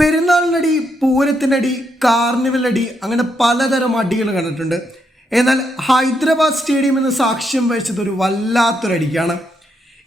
പെരുന്നാളിനടി പൂരത്തിനടി കാർണിവലടി അങ്ങനെ പലതരം അടികൾ കണ്ടിട്ടുണ്ട്. എന്നാൽ ഹൈദരാബാദ് സ്റ്റേഡിയം എന്ന് സാക്ഷ്യം വഹിച്ചത് ഒരു വല്ലാത്തൊരടിക്കാണ്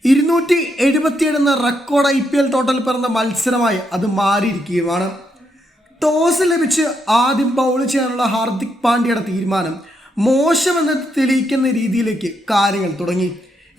ഇരുന്നൂറ്റി എഴുപത്തിയേഴ് എന്ന record I P L total പിറന്ന മത്സരമായി അത് മാറിയിരിക്കുകയുമാണ്. ടോസ് ലഭിച്ച് ആദ്യം ബൗൾ ചെയ്യാനുള്ള ഹാർദിക് പാണ്ഡ്യയുടെ തീരുമാനം മോശമെന്ന് തെളിയിക്കുന്ന രീതിയിലേക്ക് കാര്യങ്ങൾ തുടങ്ങി.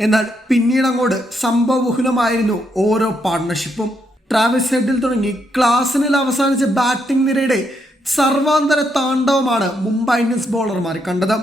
എന്നാൽ പിന്നീട് അങ്ങോട്ട് സംഭവബഹുലമായിരുന്നു ഓരോ പാർട്ണർഷിപ്പും ട്രാവിസ് ഹെഡിൽ തുടങ്ങി ക്ലാസിനിൽ അവസാനിച്ച ബാറ്റിംഗ് നിരയുടെ സർവാന്തര താണ്ഡവമാണ് മുംബൈ ഇന്ത്യൻസ് ബോളർമാർ കണ്ടത്.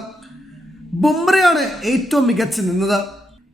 ബുംറയാണ് ഏറ്റവും മികച്ചു നിന്നത്.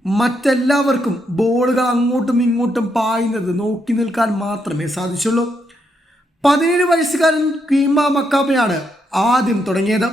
മറ്റെല്ലാവർക്കും ബോളുകൾ അങ്ങോട്ടും ഇങ്ങോട്ടും പായുന്നത് നോക്കി നിൽക്കാൻ മാത്രമേ സാധിച്ചുള്ളൂ. പതിനേഴ് വയസ്സുകാരൻ കീമ മക്കാബയാണ് ആദ്യം തുടങ്ങിയത്.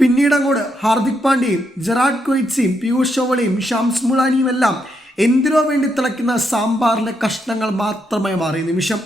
പിന്നീട് അങ്ങോട്ട് ഹാർദിക് പാണ്ഡ്യയും ജെറാഡ് കൊയ്റ്റ്സിയും പീയൂഷ് ചോവളയും ഷാംസ് മുളാനിയും എല്ലാം എന്തിനോ വേണ്ടി തിളയ്ക്കുന്ന സാമ്പാറിലെ കഷ്ണങ്ങൾ മാത്രമായി മാറിയ നിമിഷം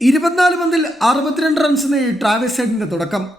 ഇരുപത്തിനാല് പന്തിൽ അറുപത്തിരണ്ട് റൺസ് നേടി ട്രാവിസ് ഹെഡിന്റെ തുടക്കം.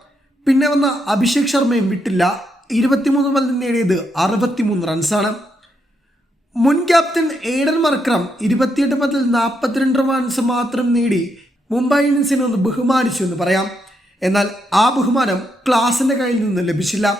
പിന്നെ വന്ന അഭിഷേക് ശർമ്മയും വിട്ടില്ല. ഇരുപത്തിമൂന്ന് പന്തിൽ നേടിയത് അറുപത്തിമൂന്ന് റൺസാണ് മുൻ ക്യാപ്റ്റൻ എയ്ഡൻ മർക്രം ഇരുപത്തിയെട്ട് പന്തിൽ നാൽപ്പത്തിരണ്ട് റൺസ് മാത്രം നേടി മുംബൈ ഇന്ത്യൻസിനെ ഒന്ന് ബഹുമാനിച്ചു എന്ന് പറയാം. എന്നാൽ ആ ബഹുമാനം ക്ലാസിന്റെ കയ്യിൽ നിന്ന് ലഭിച്ചില്ല.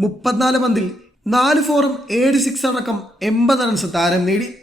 മുപ്പത്തിനാല് പന്തിൽ നാല് ഫോറും ഏഴ് സിക്സ് അടക്കം എൺപത് റൺസ് താരം നേടി.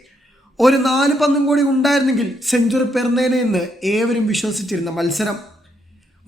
ഒരു നാല് പന്തും കൂടി ഉണ്ടായിരുന്നെങ്കിൽ സെഞ്ചുറി പെറുന്നേനെ എന്ന് ഏവരും വിശ്വസിച്ചിരുന്ന മത്സരം.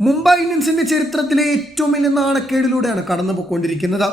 മുംബൈ ഇന്ത്യൻസിന്റെ ചരിത്രത്തിലെ ഏറ്റവും വലിയ നാണക്കേടിലൂടെയാണ് കടന്നുപോയിക്കൊണ്ടിരിക്കുന്നത്.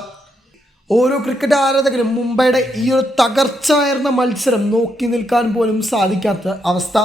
ഓരോ ക്രിക്കറ്റ് ആരാധകരും മുംബൈയുടെ ഈ ഒരു തകർച്ചയായിരുന്ന മത്സരം നോക്കി നിൽക്കാൻ പോലും സാധിക്കാത്ത അവസ്ഥ.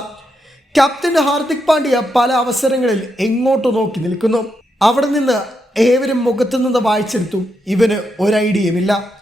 ക്യാപ്റ്റൻ ഹാർദിക് പാണ്ഡ്യ പല അവസരങ്ങളിൽ എങ്ങോട്ട് നോക്കി നിൽക്കുന്നു? അവിടെ നിന്ന് ഏവരും മുഖത്തു നിന്ന് വായിച്ചെടുത്തു. ഇവന് ഒരു ഐഡിയയുമില്ല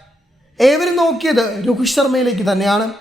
ഏവരും നോക്കിയത് രോഹിത് ശർമ്മയിലേക്ക് തന്നെയാണ്.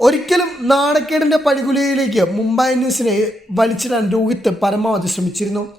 ഒരിക്കലും നാണക്കേടിന്റെ പടികുലയിലേക്ക് മുംബൈ ഇന്ത്യൻസിനെ വലിച്ചിടാൻ രോഹിത് പരമാവധി ശ്രമിച്ചിരുന്നു.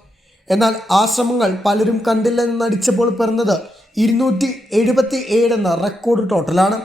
എന്നാൽ ആ ശ്രമങ്ങൾ പലരും കണ്ടില്ല എന്ന് നടിച്ചപ്പോൾ പിറന്നത് ഇരുന്നൂറ്റി എഴുപത്തി ഏഴ് എന്ന റെക്കോർഡ് ടോട്ടലാണ്.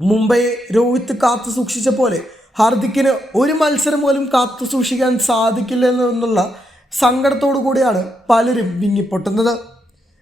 മുംബൈ രോഹിത് കാത്തു സൂക്ഷിച്ച പോലെ ഹാർദിക്കിന് ഒരു മത്സരം പോലും കാത്തു സൂക്ഷിക്കാൻ സാധിക്കില്ല എന്നുള്ള സങ്കടത്തോടു കൂടിയാണ് പലരും വിങ്ങിപ്പൊട്ടുന്നത്.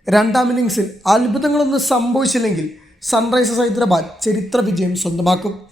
രണ്ടാം ഇന്നിങ്സിൽ അത്ഭുതങ്ങളൊന്നും സംഭവിച്ചില്ലെങ്കിൽ സൺറൈസേഴ്സ് ഹൈദരാബാദ് ചരിത്ര വിജയം സ്വന്തമാക്കും.